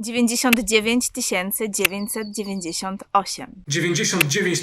Dziewięćdziesiąt dziewięć tysięcy dziewięćset dziewięćdziesiąt osiem. 99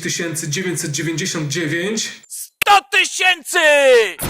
999 100 tysięcy!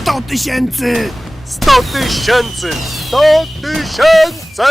100 tysięcy! 100 tysięcy! 100 tysięcy!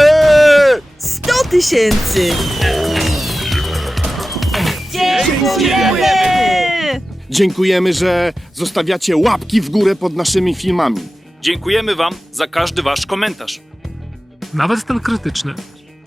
100 tysięcy! Dziękujemy! Dziękujemy, że zostawiacie łapki w górę pod naszymi filmami. Dziękujemy Wam za każdy Wasz komentarz. Nawet ten krytyczny.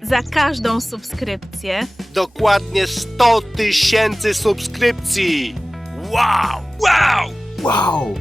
Za każdą subskrypcję, Dokładnie 100 tysięcy subskrypcji! Wow! Wow! Wow!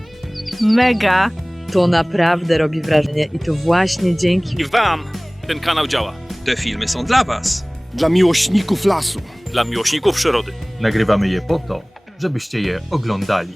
mega. To naprawdę robi wrażenie i to właśnie dzięki I Wam ten kanał działa. Te filmy są dla Was. Dla miłośników lasu. Dla miłośników przyrody. Nagrywamy je po to, żebyście je oglądali.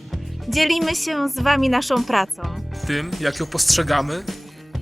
Dzielimy się z wami naszą pracą. Tym, jak ją postrzegamy,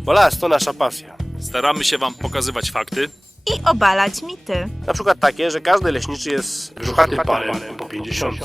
Bo las to nasza pasja. Staramy się Wam pokazywać fakty, I obalać mity. Na przykład takie, że każdy leśniczy jest brzuchatym panem po 50.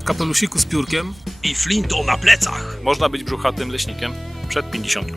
w kapelusiku z piórkiem, I flintą na plecach. można być brzuchatym leśnikiem przed 50.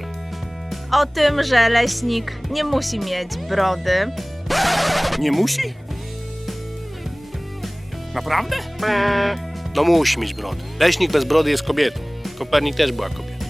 O tym, że leśnik nie musi mieć brody. Nie musi? Naprawdę? No musi mieć brodę. Leśnik bez brody jest kobietą. Kopernik też była kobietą.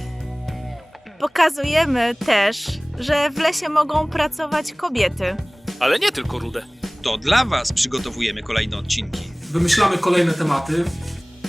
Pokazujemy też, że w lesie mogą pracować kobiety. Ale nie tylko rude. To dla Was przygotowujemy kolejne odcinki. wymyślamy kolejne tematy.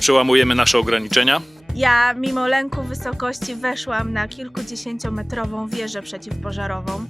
Przełamujemy nasze ograniczenia. Ja, mimo lęku wysokości, weszłam na kilkudziesięciometrową wieżę przeciwpożarową.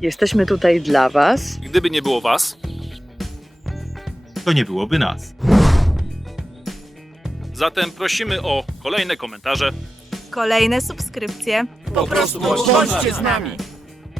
Jesteśmy tutaj dla Was. Gdyby nie było Was, To nie byłoby nas. zatem prosimy o kolejne komentarze. Kolejne subskrypcje. Po prostu bądźcie z nami.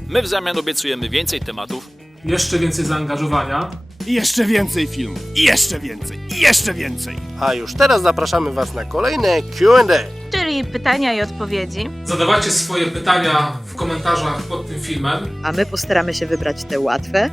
My w zamian obiecujemy więcej tematów, Jeszcze więcej zaangażowania. I jeszcze więcej filmów. I jeszcze więcej. I jeszcze więcej. A już teraz zapraszamy Was na kolejne Q&A. Czyli pytania i odpowiedzi. Zadawajcie swoje pytania w komentarzach pod tym filmem. A my postaramy się wybrać te łatwe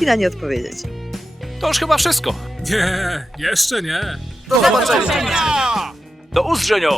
i na nie odpowiedzieć. to już chyba wszystko. Nie, jeszcze nie. Do zobaczenia! Do ustrzenia!